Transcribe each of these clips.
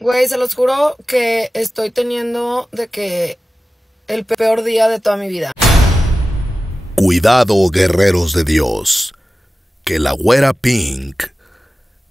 Güey, se los juro que estoy teniendo de que el peor día de toda mi vida. Cuidado, guerreros de Dios, que la güera Pink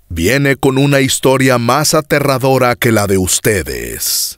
viene con una historia más aterradora que la de ustedes.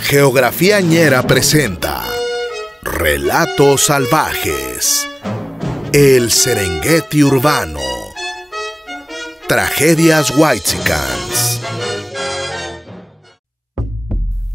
Geografía Ñera presenta Relatos Salvajes. El Serengeti Urbano. Tragedias Whitesicans.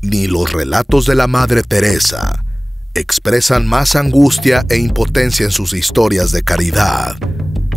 Ni los relatos de la Madre Teresa expresan más angustia e impotencia en sus historias de caridad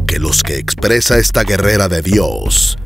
que los que expresa esta guerrera de Dios,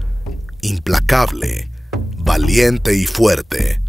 implacable, valiente y fuerte,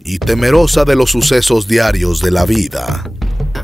y temerosa de los sucesos diarios de la vida.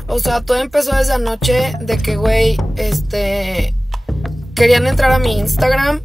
O sea, todo empezó desde anoche de que, güey, este... Querían entrar a mi Instagram.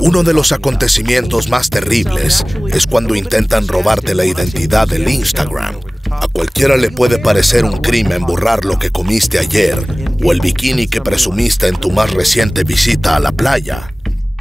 Uno de los acontecimientos más terribles es cuando intentan robarte la identidad del Instagram. A cualquiera le puede parecer un crimen borrar lo que comiste ayer o el bikini que presumiste en tu más reciente visita a la playa.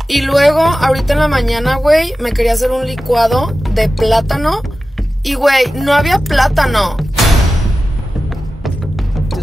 Y luego, ahorita en la mañana, güey, me quería hacer un licuado de plátano. Y, güey, no había plátano.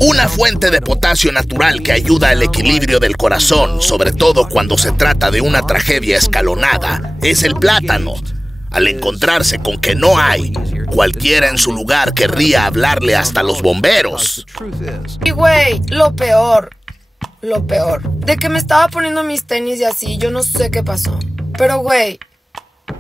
Una fuente de potasio natural que ayuda al equilibrio del corazón, sobre todo cuando se trata de una tragedia escalonada, es el plátano. Al encontrarse con que no hay, cualquiera en su lugar querría hablarle hasta los bomberos. Y güey, lo peor, lo peor, de que me estaba poniendo mis tenis y así, yo no sé qué pasó. Pero güey,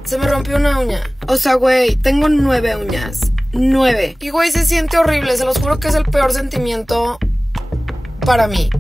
se me rompió una uña. O sea, güey, tengo nueve uñas. 9. Y güey, se siente horrible, se los juro que es el peor sentimiento para mí.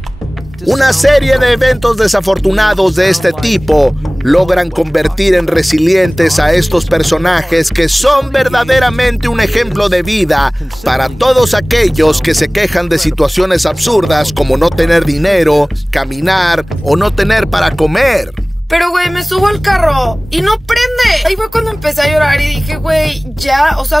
Una serie de eventos desafortunados de este tipo logran convertir en resilientes a estos personajes que son verdaderamente un ejemplo de vida para todos aquellos que se quejan de situaciones absurdas como no tener dinero, caminar o no tener para comer. Pero, güey, me subo al carro y no prende. Ahí fue cuando empecé a llorar y dije, güey, ya, o sea,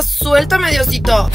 suéltame, Diosito.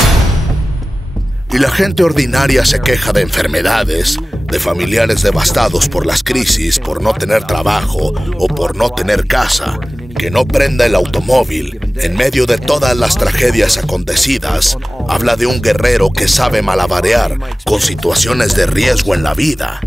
Y la gente ordinaria se queja de enfermedades, de familiares devastados por las crisis, por no tener trabajo o por no tener casa, que no prenda el automóvil. En medio de todas las tragedias acontecidas, habla de un guerrero que sabe malabarear con situaciones de riesgo en la vida.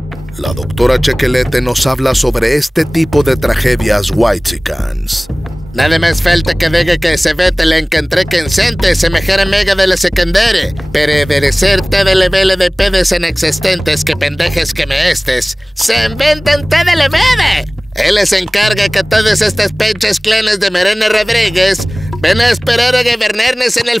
La doctora Chequelete nos habla sobre este tipo de tragedias whitesicans. Nada más falta que diga que se vete la encontré que en se mejera mega de la secundaria. Pero debe ser todo el vele de pedes inexistentes que pendejes que me estes. Se inventan todo el vele. Él les encarga que todas estas pinches clones de Merene Rodríguez ven a esperar a gobernarnos en el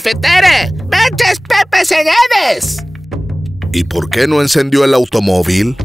fetere. ¡Pinches pepes cegadas! ¿Y por qué no encendió el automóvil?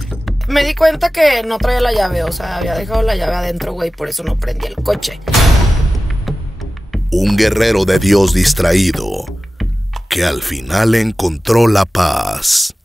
Me di cuenta que no traía la llave, o sea, había dejado la llave adentro, güey, por eso no prendí el coche. Un guerrero de Dios distraído, que al final encontró la paz.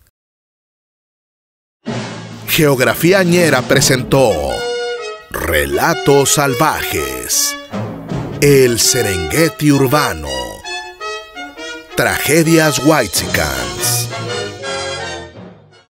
Geografía Ñera presentó Relatos Salvajes. El Serengeti Urbano. Tragedias Whitesicans.